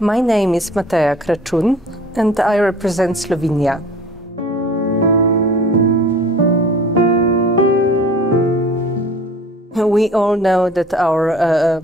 My name is Mateja Kračun and I represent Slovenia. We all know that our uh,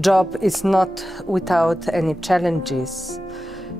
job is not without any challenges.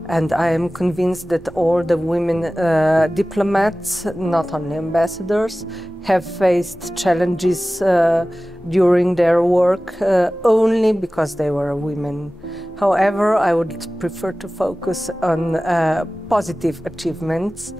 And I am convinced that all the women uh, diplomats, not only ambassadors, have faced challenges uh, during their work uh, only because they were women. However, I would prefer to focus on uh, positive achievements.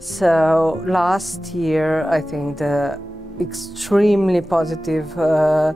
So last year, I think the extremely positive uh,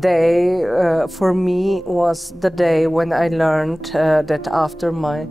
day uh, for me was the day when I learned uh, that after my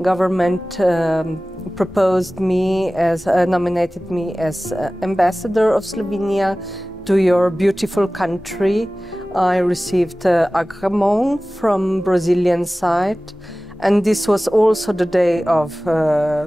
government um, proposed me as uh, nominated me as uh, ambassador of Slovenia to your beautiful country, I received uh, agrément from Brazilian side, and this was also the day of uh,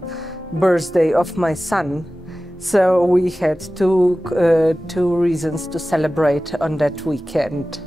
birthday of my son. So we had two, uh, two reasons to celebrate on that weekend.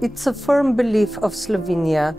It's a firm belief of Slovenia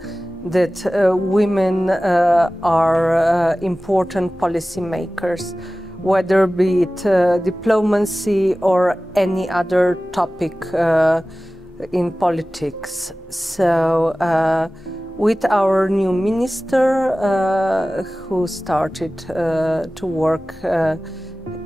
that uh, women uh, are uh, important policymakers, whether be it uh, diplomacy or any other topic uh, in politics. So with our new minister uh, who started uh, to work uh,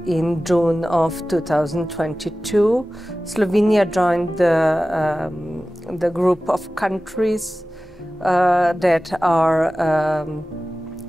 in June of 2022. Slovenia joined the, um, the group of countries uh, that are um,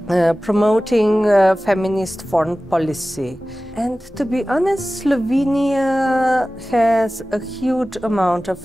uh, promoting uh, feminist foreign policy. And to be honest, Slovenia has a huge amount of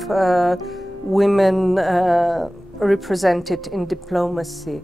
women represented in diplomacy.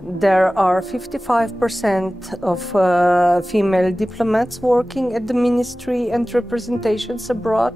There are 55% of uh, female diplomats working at the ministry and representations abroad,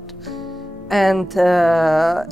and uh,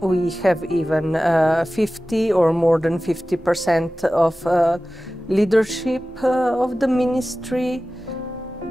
we have even uh, 50 or more than 50% of uh, leadership uh, of the ministry.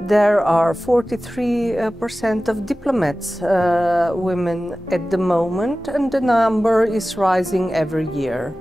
There are 43% of diplomats, uh, women at the moment, and the number is rising every year.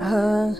Uh,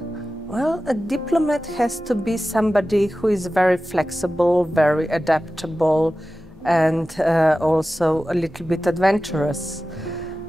well, a diplomat has to be somebody who is very flexible, very adaptable, and uh, also a little bit adventurous.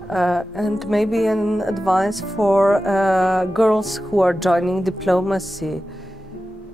Uh, and maybe an advice for uh, girls who are joining diplomacy.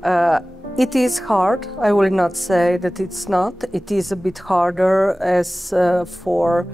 Uh, it is hard, I will not say that it's not. It is a bit harder as uh, for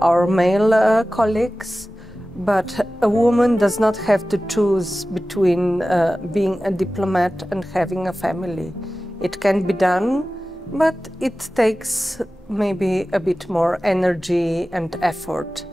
our male uh, colleagues, but a woman does not have to choose between uh, being a diplomat and having a family. It can be done, but it takes maybe a bit more energy and effort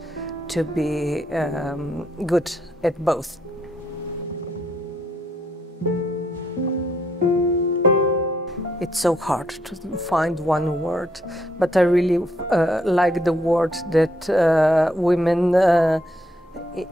to be um, good at both. It's so hard to find one word, but I really uh, like the word that uh, women uh,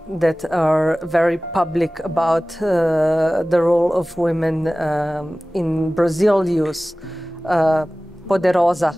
that are very public about uh, the role of women um, in Brazil use, uh, poderosa